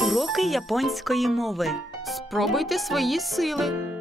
Уроки японської мови. Спробуйте свої сили.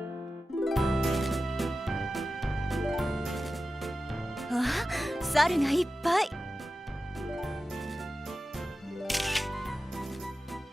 猿がいっぱい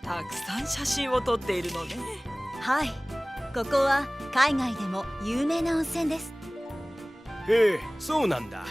たくさん写真を撮っているのね。はいここは海外でも有名な温泉ですへえそうなんだ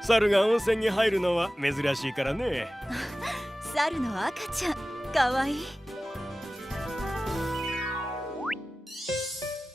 猿が温泉に入るのは珍しいからね 猿の赤ちゃんかわいい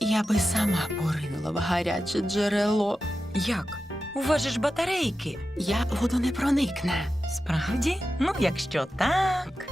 Я би сама поринула в гаряче джерело. Як? У вас же ж батарейки. Я воду не проникне. Справді? Ну, якщо так.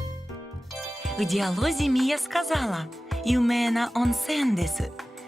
В діалозі Мія сказала Юмена онсендес.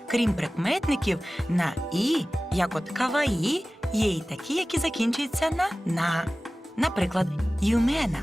Крім прикметників, на і, як от каваї, є й такі, які закінчуються на на. Наприклад, юмена.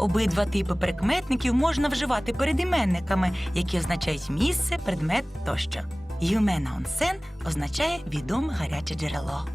Обидва типи прикметників можна вживати перед іменниками, які означають місце, предмет тощо. Юмена онсен означає відоме гаряче джерело.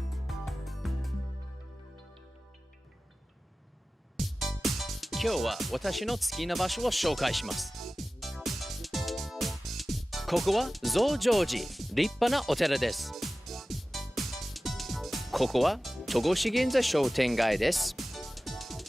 Кокуа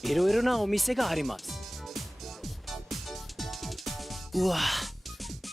いろいろなお店がありますうわ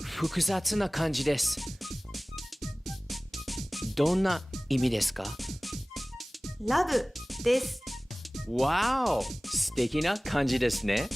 複雑な感じですどんな意味ですかラブです。わお素敵な感じですね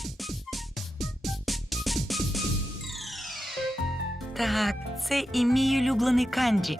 Так, це і мій улюблений канджі.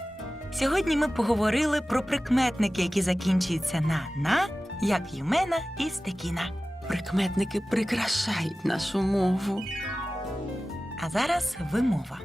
Сьогодні ми поговорили про прикметники, які закінчуються на на, як юмена і стекіна. Прикметники прикрашають нашу мову. А зараз вимова.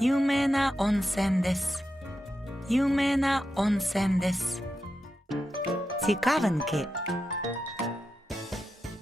Юмена онсендес. Юмена онсендес. Цікавинки.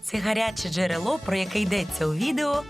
Це гаряче джерело, про яке йдеться у відео.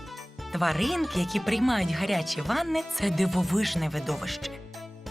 Тваринки, які приймають гарячі ванни, це дивовижне видовище.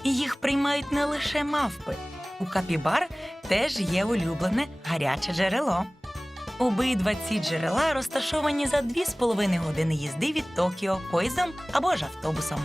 І їх приймають не лише мавпи. У капібар теж є улюблене гаряче джерело. Обидва ці джерела розташовані за 2,5 години їзди від Токіо поїздом або ж автобусом.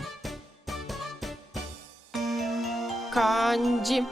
Канджі.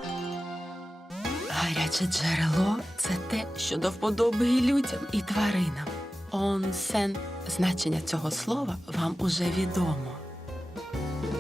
Гаряче джерело це те, що до вподоби і людям, і тваринам. Онсен. Значення цього слова вам уже відомо.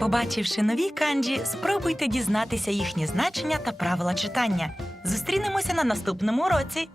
Побачивши нові канджі, спробуйте дізнатися їхні значення та правила читання. Зустрінемося на наступному уроці.